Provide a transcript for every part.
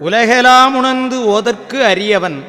உலகெலாம் உணர்ந்து ஓதற்கு அரியவன்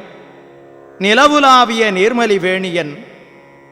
நிலவுலாவிய நீர்மலி வேணியன்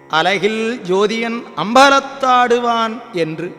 அலகில் ஜோதியன் அம்பலத்தாடுவான் என்று.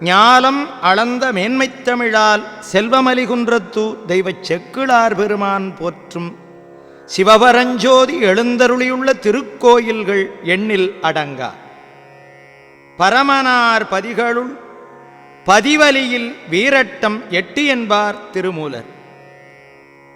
ஞாலம் அளந்த மேன்மைத் தமிழால் செல்வமலிகுன்றத்து தெய்வச் செக்கிழார் பெருமான் போற்றும். சிவபரஞ்சோதி எழுந்தருளியுள்ள திருக்கோயில்கள் எண்ணில் அடங்கா. பரமனார் பதிகளுள் பதிவலியில் வீரட்டம் எட்டு என்பார் திருமூலர்.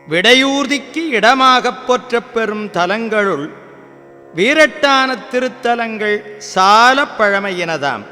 விடையூர்திக்கு இடமாகப் போற்றப் பெறும் தலங்களுள் வீரட்டான திருத்தலங்கள் சால பழமையினதாம்.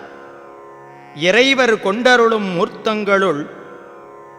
இறைவர் கொண்டருளும் மூர்த்தங்களுள்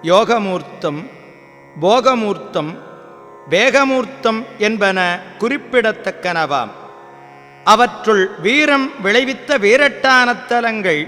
யோகமூர்த்தம் போகமூர்த்தம் வேகமூர்த்தம் என்பன குறிப்பிடத்தக்கனவாம். அவற்றுள் வீரம் விளைவித்த வீரட்டான தலங்கள்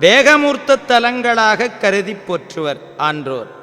வேகமூர்த்த தலங்களாக கருதி போற்றுவர் ஆன்றோர்.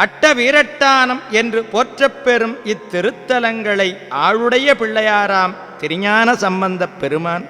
அட்ட வீரட்டானம் என்று போற்றப்பெறும் இத்திருத்தலங்களை ஆளுடைய பிள்ளையாராம் திருஞான சம்பந்தப் பெருமான்.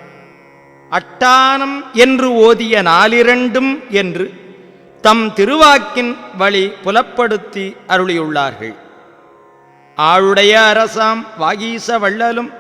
அட்டானம் என்று ஓதிய நாலிரண்டும் என்று தம் திருவாக்கின் வழி புலப்படுத்தி அருளியுள்ளார்கள். ஆளுடைய அரசாம் வாகீச வள்ளலும்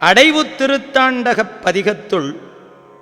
அடைவு திருத்தாண்டகப் பதிகத்துள்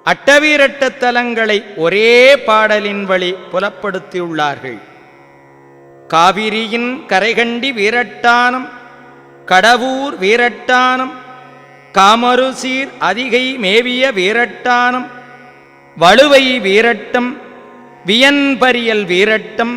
அட்டவீரட்ட தலங்களை ஒரே பாடலின் வழி புலப்படுத்தியுள்ளார்கள். காவிரியின் கரைகண்டி வீரட்டானம் கடவூர் வீரட்டானம் காமருசீர் அதிகை மேவிய வீரட்டானம் வலுவை வீரட்டம் வியன்பரியல் வீரட்டம்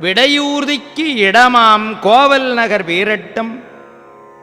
விடையூர்திக்கு இடமாம் கோவல் நகர் வீரட்டம்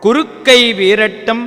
குறுக்கை வீரட்டம்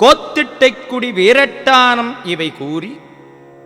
கோத்திட்டைக்குடி வீரட்டானம் இவை கூறி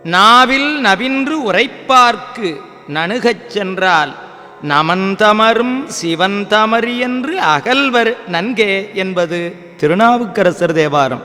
நாவில் நவின்று உரைப்பார்க்கு நணுகச் சென்றால் நமந்தமரும் சிவன் தமரி என்று அகல்வர் நன்கே என்பது திருநாவுக்கரசர் தேவாரம்.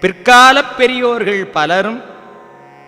பிற்காலப் பெரியோர்கள் பலரும்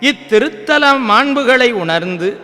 இத்திருத்தல மாண்புகளை உணர்ந்து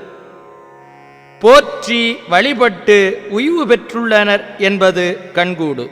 போற்றி வழிபட்டு உய்வு பெற்றுள்ளனர் என்பது கண்கூடு.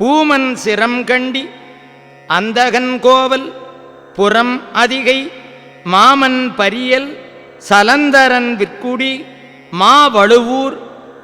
பூமன் சிரம் கண்டி அந்தகன் கோவல் புறம் அதிகை மாமன் பரியல் சலந்தரன் விற்குடி மாவழுவூர்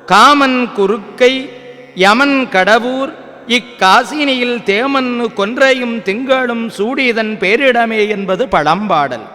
காமன் குறுக்கை யமன் கடவூர் இக்காசினியில் தேமன்னு கொன்றையும் திங்களும் சூடிதன் பேரிடமே என்பது பழம்பாடல்.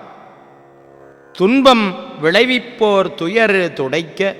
துன்பம் விளைவிப்போர் துயரு துடைக்க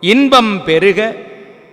இன்பம் பெருக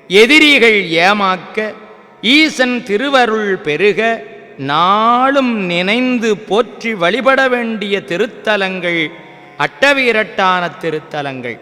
எதிரிகள் ஏமாக்க ஈசன் திருவருள் பெருக நாளும் நினைந்து போற்றி வழிபட வேண்டிய திருத்தலங்கள் அட்டவீரட்டான திருத்தலங்கள்.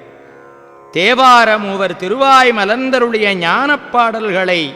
தேவார மூவர் திருவாய் மலர்ந்தருடைய ஞானப் பாடல்களை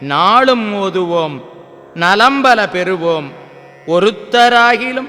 நாளும் ஓதுவோம் நலம்பல பெறுவோம். ஒருத்தராகிலும்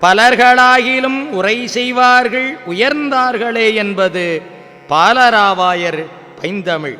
பலர்களாகிலும் உரை செய்வார்கள் உயர்ந்தார்களே என்பது பாலராவாயர் பைந்தமிழ்.